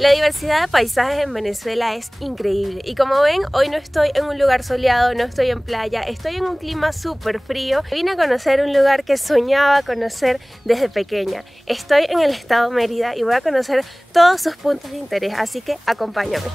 La diversidad de paisajes en Venezuela es increíble y como ven hoy no estoy en un lugar soleado, no estoy en playa, estoy en un clima súper frío. Vine a conocer un lugar que soñaba conocer desde pequeña. Estoy en el estado Mérida y voy a conocer todos sus puntos de interés, así que acompáñame.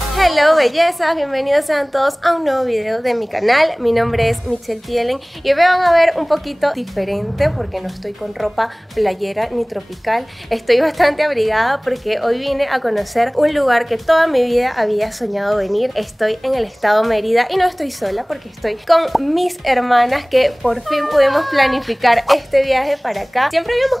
Hello bellezas, bienvenidos sean todos a un nuevo video de mi canal. Mi nombre es Michelle Tielen y hoy me van a ver un poquito diferente porque no estoy con ropa playera ni tropical. Estoy bastante abrigada porque hoy vine a conocer un lugar que toda mi vida había soñado venir. Estoy en el estado Mérida y no estoy sola porque estoy con mis hermanas que por fin pudimos planificar este viaje para acá. Siempre habíamos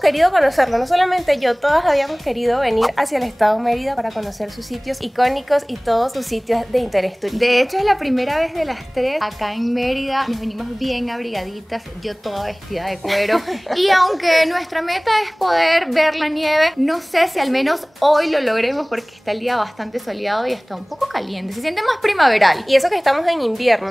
querido conocerlo, no solamente yo, todas habíamos querido venir hacia el estado Mérida para conocer sus sitios icónicos y todos sus sitios de interés turístico. De hecho, es la primera vez de las tres acá en Mérida. Nos venimos bien abrigaditas, yo toda vestida de cuero. y aunque nuestra meta es poder ver la nieve, no sé si al menos hoy lo logremos porque está el día bastante soleado y está un poco caliente. Se siente más primaveral. Y eso que estamos en invierno,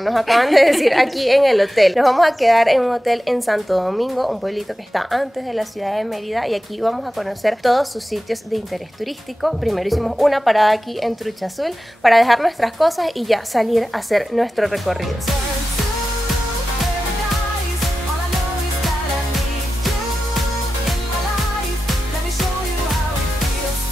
nos acaban de decir aquí en el hotel. Nos vamos a quedar en un hotel en Santo Domingo, un pueblito que está antes de la ciudad de Mérida. Y aquí vamos a conocer todos sus sitios de interés turístico. Primero hicimos una parada aquí en Trucha Azul para dejar nuestras cosas y ya salir a hacer nuestro recorrido.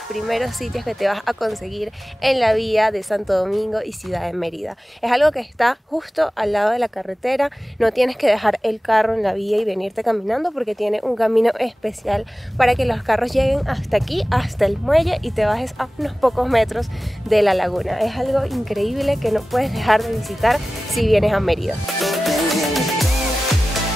Primeros sitios que te vas a conseguir en la vía de Santo Domingo y Ciudad de Mérida. Es algo que está justo al lado de la carretera, no tienes que dejar el carro en la vía y venirte caminando porque tiene un camino especial para que los carros lleguen hasta aquí, hasta el muelle y te bajes a unos pocos metros de la laguna. Es algo increíble que no puedes dejar de visitar si vienes a Mérida.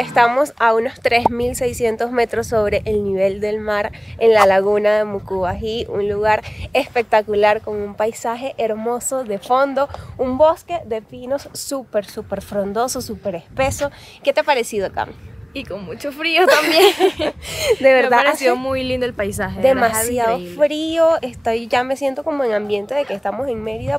Estamos a unos 3.600 metros sobre el nivel del mar en la laguna de Mucubají, un lugar espectacular con un paisaje hermoso de fondo, un bosque de pinos súper, súper frondoso, súper espeso. ¿Qué te ha parecido, Cam? Y con mucho frío también. de verdad. Me pareció muy lindo el paisaje. Demasiado frío. Estoy, ya me siento como en ambiente de que estamos en Mérida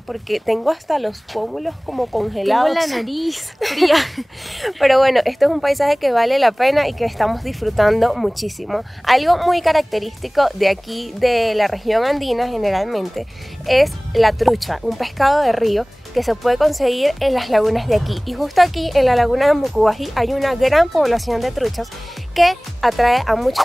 porque tengo hasta los pómulos como congelados. Tengo la nariz fría. Pero bueno, este es un paisaje que vale la pena y que estamos disfrutando muchísimo. Algo muy característico de aquí, de la región andina generalmente, es la trucha, un pescado de río que se puede conseguir en las lagunas de aquí. Y justo aquí en la laguna de Mucubají hay una gran población de truchas que atrae a muchos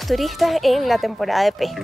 turistas en la temporada de pesca.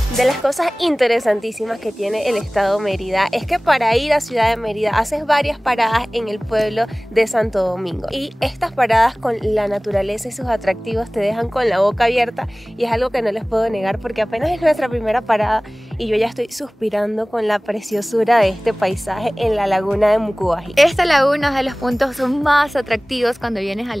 De las cosas interesantísimas que tiene el estado Mérida es que para ir a Ciudad de Mérida haces varias paradas en el pueblo de Santo Domingo y estas paradas con la naturaleza y sus atractivos te dejan con la boca abierta y es algo que no les puedo negar porque apenas es nuestra primera parada y yo ya estoy suspirando con la preciosura de este paisaje en la laguna de Mucubají. Esta laguna es de los puntos más atractivos cuando vienes al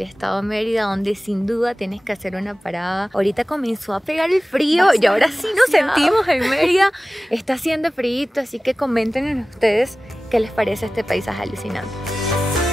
estado Mérida donde sin duda tienes que hacer una parada. Ahorita comenzó a pegar el frío y ahora sí nos sentimos en Mérida. Está haciendo frío, así que comenten en ustedes qué les parece este paisaje alucinante.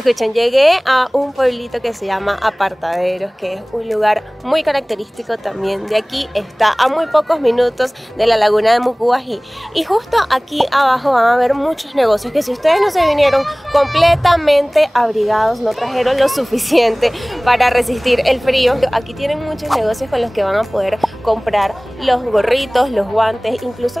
Escuchen, llegué a un pueblito que se llama Apartaderos, que es un lugar muy característico también de aquí. Está a muy pocos minutos de la laguna de Mucubají. Y justo aquí abajo van a ver muchos negocios que si ustedes no se vinieron completamente abrigados, no trajeron lo suficiente para resistir el frío, aquí tienen muchos negocios con los que van a poder comprar los gorritos, los guantes, incluso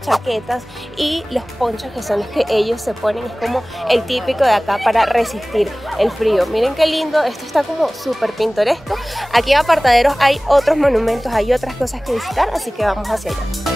chaquetas y los ponchos que son los que ellos se ponen. Es como el típico de acá para resistir el frío. Miren qué lindo, esto está como súper pintoresco. Aquí en Apartaderos hay otros monumentos, hay otras cosas que visitar, así que vamos hacia allá.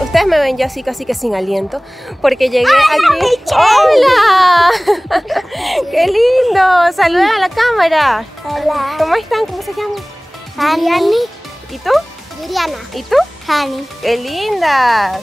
Ustedes me ven ya así casi que sin aliento porque llegué aquí. ¡Hola! ¡Qué lindo! Saluden a la cámara. Hola. ¿Cómo están? ¿Cómo se llaman? Hani. ¿Y tú? Yuriana. ¿Y tú? Hani. ¡Qué linda!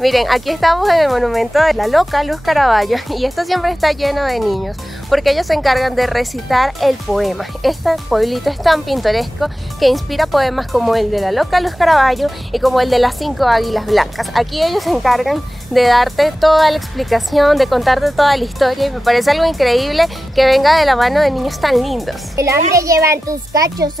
Miren, aquí estamos en el monumento de la loca Luz Caraballo y esto siempre está lleno de niños porque ellos se encargan de recitar el poema. Este pueblito es tan pintoresco que inspira poemas como el de la loca Luz Caraballo y como el de las cinco águilas blancas. Aquí ellos se encargan de darte toda la explicación, de contarte toda la historia y me parece algo increíble que venga de la mano de niños tan lindos. El hambre lleva en tus cachos,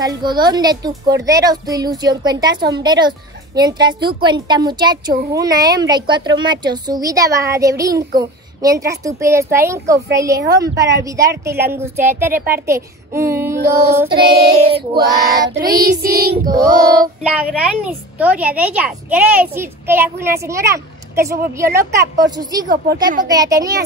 algodón de tus corderos, tu ilusión cuenta sombreros. Mientras tú cuentas muchachos, una hembra y cuatro machos, su vida baja de brinco. Mientras tú pides tu ahínco, frailejón, para olvidarte, la angustia te reparte. Un, dos, tres, cuatro y cinco. La gran historia de ella quiere decir que ella fue una señora que se volvió loca por sus hijos. ¿Por qué? Porque ella tenía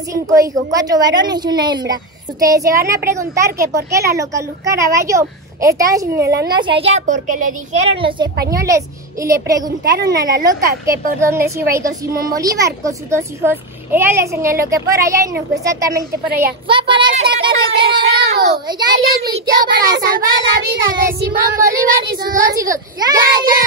cinco hijos, cuatro varones y una hembra. Ustedes se van a preguntar que por qué la loca Luz Caraballo estaba señalando hacia allá porque le dijeron los españoles y le preguntaron a la loca que por dónde se iba a ir Simón Bolívar con sus dos hijos. Ella le señaló que por allá y no fue exactamente por allá. ¡Fue por esta carretera abajo! Ella le admitió para salvar la vida de Simón Bolívar y sus dos hijos. ¡Ya, ya,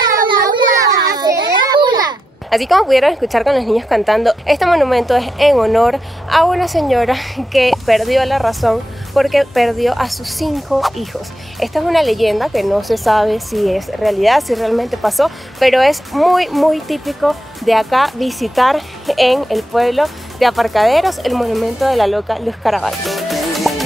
la mula! ¡Se la mula! Así como pudieron escuchar con los niños cantando, este monumento es en honor a una señora que perdió la razón porque perdió a sus cinco hijos. Esta es una leyenda que no se sabe si es realidad, si realmente pasó, pero es muy, muy típico de acá visitar en el pueblo de Aparcaderos el monumento de la loca Luz Caraballo.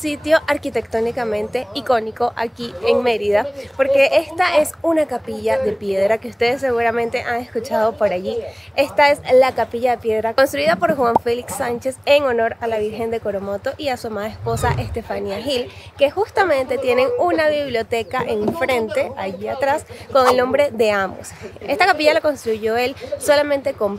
Sitio arquitectónicamente icónico aquí en Mérida, porque esta es una capilla de piedra que ustedes seguramente han escuchado por allí. Esta es la capilla de piedra construida por Juan Félix Sánchez en honor a la Virgen de Coromoto y a su amada esposa Estefanía Gil, que justamente tienen una biblioteca enfrente, allí atrás, con el nombre de ambos. Esta capilla la construyó él solamente con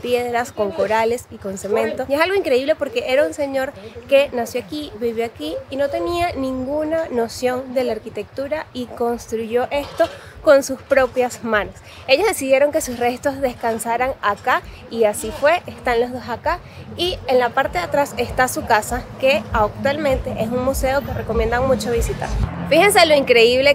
piedras, con corales y con cemento. Y es algo increíble porque era un señor que nació aquí, vivió aquí y no tenía ninguna noción de la arquitectura y construyó esto con sus propias manos. Ellos decidieron que sus restos descansaran acá y así fue, están los dos acá y en la parte de atrás está su casa que actualmente es un museo que recomiendan mucho visitar. Fíjense lo increíble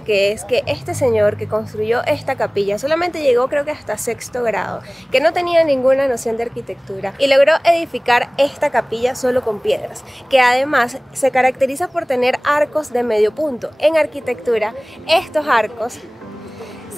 que es que este señor que construyó esta capilla solamente llegó creo que hasta sexto grado, que no tenía ninguna noción de arquitectura y logró edificar esta capilla solo con piedras, que además se caracteriza por tener arcos de medio punto. En arquitectura, estos arcos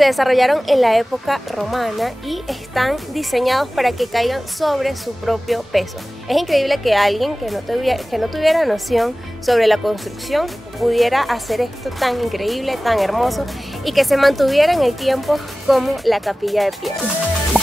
se desarrollaron en la época romana y están diseñados para que caigan sobre su propio peso. Es increíble que alguien que no, tuviera, que no tuviera noción sobre la construcción pudiera hacer esto tan increíble, tan hermoso y que se mantuviera en el tiempo como la capilla de piedra.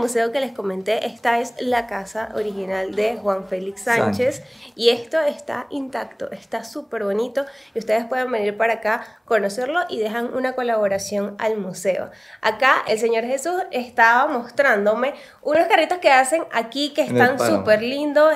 Museo que les comenté. Esta es la casa original de Juan Félix Sánchez. Y esto está intacto, está súper bonito. Y ustedes pueden venir para acá, conocerlo y dejan una colaboración al museo. Acá el Señor Jesús estaba mostrándome unos carritos que hacen aquí que están súper lindos.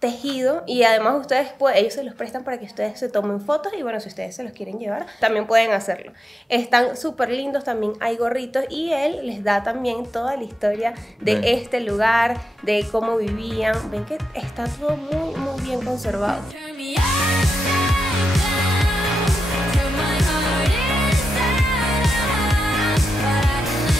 Tejido y además ustedes pueden, ellos se los prestan para que ustedes se tomen fotos y bueno, si ustedes se los quieren llevar, también pueden hacerlo. Están súper lindos, también hay gorritos y él les da también toda la historia de Ven. este lugar, de cómo vivían. Ven que está todo muy, muy bien conservado.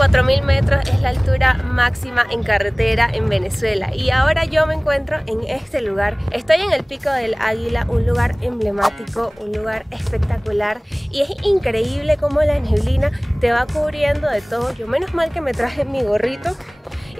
4.000 metros es la altura máxima en carretera en Venezuela y ahora yo me encuentro en este lugar. Estoy en el Pico del Águila, un lugar emblemático, un lugar espectacular y es increíble cómo la neblina te va cubriendo de todo. Yo menos mal que me traje mi gorrito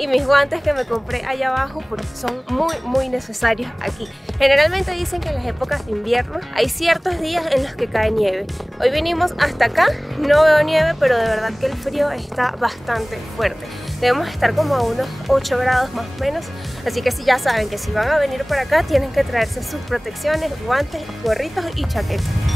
y mis guantes que me compré allá abajo porque son muy muy necesarios aquí. Generalmente dicen que en las épocas de invierno hay ciertos días en los que cae nieve. Hoy vinimos hasta acá, no veo nieve, pero de verdad que el frío está bastante fuerte. Debemos estar como a unos 8 grados más o menos, así que si ya saben que si van a venir por acá tienen que traerse sus protecciones, guantes, gorritos y chaquetas.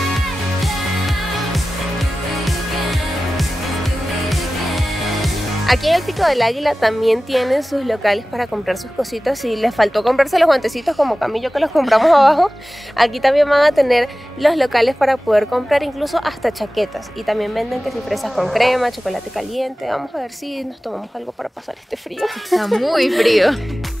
Aquí en el Pico del Águila también tienen sus locales para comprar sus cositas. Si les faltó comprarse los guantecitos como Camillo que los compramos abajo, aquí también van a tener los locales para poder comprar incluso hasta chaquetas. Y también venden que si fresas con crema, chocolate caliente. Vamos a ver si nos tomamos algo para pasar este frío. Está muy frío.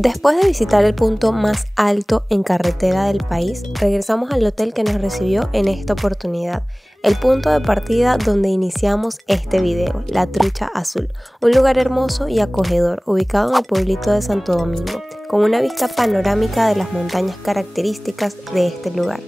Después de visitar el punto más alto en carretera del país, regresamos al hotel que nos recibió en esta oportunidad, el punto de partida donde iniciamos este video, La Trucha Azul, un lugar hermoso y acogedor ubicado en el pueblito de Santo Domingo, con una vista panorámica de las montañas características de este lugar.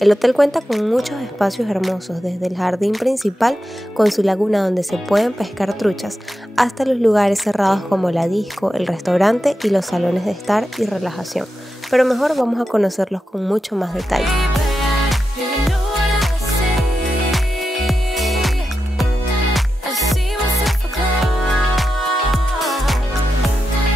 El hotel cuenta con muchos espacios hermosos, desde el jardín principal con su laguna donde se pueden pescar truchas, hasta los lugares cerrados como la disco, el restaurante y los salones de estar y relajación. Pero mejor vamos a conocerlos con mucho más detalle.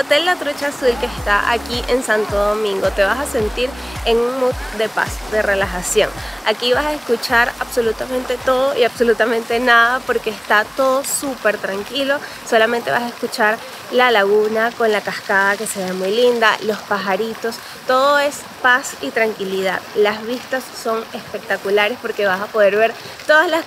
Hotel La Trucha Azul que está aquí en Santo Domingo te vas a sentir en un mood de paz, de relajación. Aquí vas a escuchar absolutamente todo y absolutamente nada porque está todo súper tranquilo. Solamente vas a escuchar la laguna con la cascada que se ve muy linda, los pajaritos, todo es paz y tranquilidad. Las vistas son espectaculares porque vas a poder ver todas las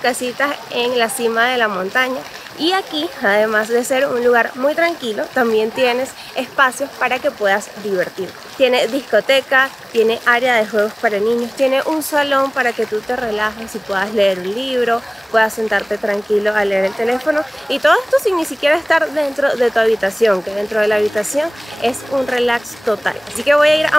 casitas en la cima de la montaña. Y aquí, además de ser un lugar muy tranquilo, también tienes espacios para que puedas divertir. Tiene discoteca, tiene área de juegos para niños, tiene un salón para que tú te relajes y puedas leer un libro, puedas sentarte tranquilo a leer el teléfono. Y todo esto sin ni siquiera estar dentro de tu habitación, que dentro de la habitación es un relax total. Así que voy a ir a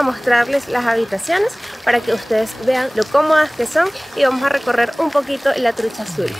mostrarles las habitaciones para que ustedes vean lo cómodas que son y vamos a recorrer un poquito la trucha azul.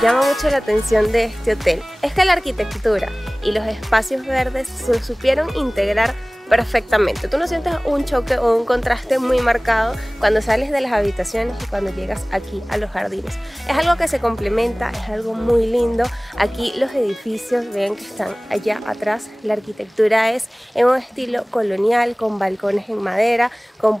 Llama mucho la atención de este hotel es que la arquitectura y los espacios verdes supieron integrar perfectamente. Tú no sientes un choque o un contraste muy marcado cuando sales de las habitaciones y cuando llegas aquí a los jardines. Es algo que se complementa, es algo muy lindo. Aquí los edificios, ven que están allá atrás. La arquitectura es en un estilo colonial, con balcones en madera, con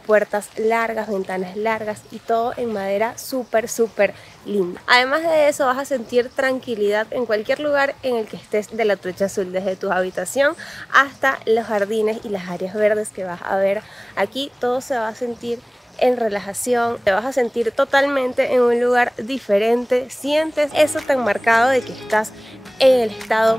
puertas largas, ventanas largas y todo en madera súper, súper lindo. Además de eso, vas a sentir tranquilidad en cualquier lugar en el que estés de la trucha azul, desde tu habitación hasta los jardines y las áreas verdes que vas a ver aquí, todo se va a sentir en relajación, te vas a sentir totalmente en un lugar diferente, sientes eso tan marcado de que estás en el estado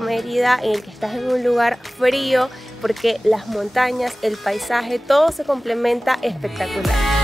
Mérida, en el que estás en un lugar frío, porque las montañas, el paisaje, todo se complementa espectacular.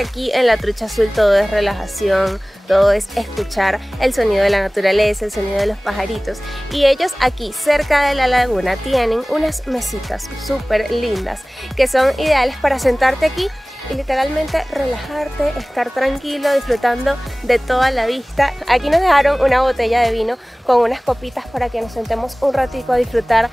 Aquí en la trucha azul todo es relajación, todo es escuchar el sonido de la naturaleza, el sonido de los pajaritos. Y ellos aquí cerca de la laguna tienen unas mesitas súper lindas que son ideales para sentarte aquí y literalmente relajarte, estar tranquilo, disfrutando de toda la vista. Aquí nos dejaron una botella de vino con unas copitas para que nos sentemos un ratico a disfrutar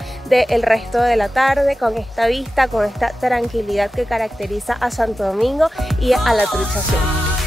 del resto de la tarde con esta vista, con esta tranquilidad que caracteriza a Santo Domingo y a la trucha.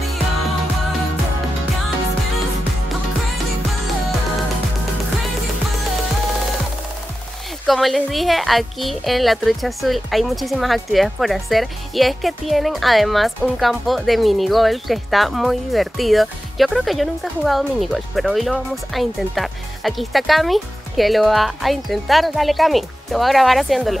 Como les dije, aquí en la Trucha Azul hay muchísimas actividades por hacer y es que tienen además un campo de minigolf que está muy divertido. Yo creo que yo nunca he jugado minigolf, pero hoy lo vamos a intentar. Aquí está Cami, que lo va a intentar. Dale Cami, te voy a grabar haciéndolo.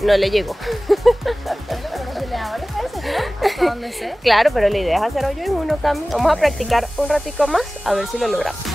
No le llegó. Claro, pero la idea es hacer hoyo en uno, Cami. Vamos a practicar un ratico más a ver si lo logramos.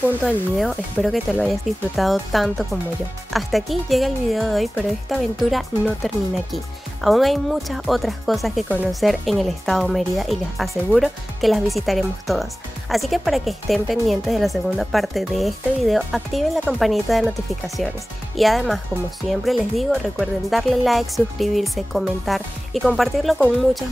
Punto del video, espero que te lo hayas disfrutado tanto como yo. Hasta aquí llega el video de hoy, pero esta aventura no termina aquí. Aún hay muchas otras cosas que conocer en el estado Mérida y les aseguro que las visitaremos todas. Así que para que estén pendientes de la segunda parte de este video, activen la campanita de notificaciones. Y además, como siempre les digo, recuerden darle like, suscribirse, comentar y compartirlo con muchas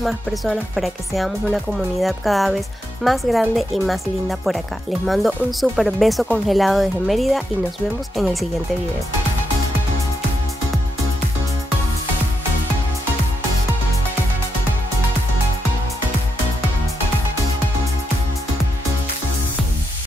más personas para que seamos una comunidad cada vez más grande y más linda por acá. Les mando un súper beso congelado desde Mérida y nos vemos en el siguiente video.